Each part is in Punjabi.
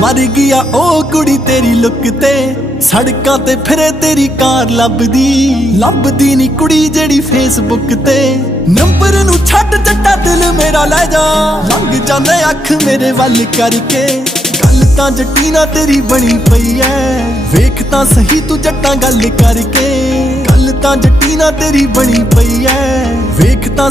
ਮਰ ਗਿਆ ਉਹ ਕੁੜੀ ਤੇਰੀ ਲੁੱਕ ਤੇ, ਸੜਕਾਂ ਤੇ ਫਿਰੇ ਤੇਰੀ ਕਾਰ ਲੱਭਦੀ। ਲੱਭਦੀ ਨਹੀਂ ਕੁੜੀ ਜਿਹੜੀ ਫੇਸਬੁੱਕ ਤੇ। ਨੰਬਰ ਨੂੰ ਛੱਡ ਜੱਟਾ ਦਿਲ ਮੇਰਾ ਲੈ ਜਾ। ਲੰਘ ਜਾਂਦਾ ਅੱਖ ਮੇਰੇ ਵੱਲ ਕਰਕੇ। ਗੱਲ ਤਾਂ ਜੱਟੀ ਨਾ ਤੇਰੀ ਬਣੀ ਪਈ ਐ। ਵੇਖ ਤਾਂ ਸਹੀ ਤੂੰ ਜੱਟਾਂ ਗੱਲ ਕਰਕੇ। ਗੱਲ ਤਾਂ ਜੱਟੀ ਨਾ ਤੇਰੀ ਬਣੀ ਪਈ ਐ। ਵੇਖ ਤਾਂ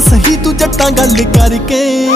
ਸਹੀ ਤੂੰ ਜੱਟਾਂ ਗੱਲ ਕਰਕੇ।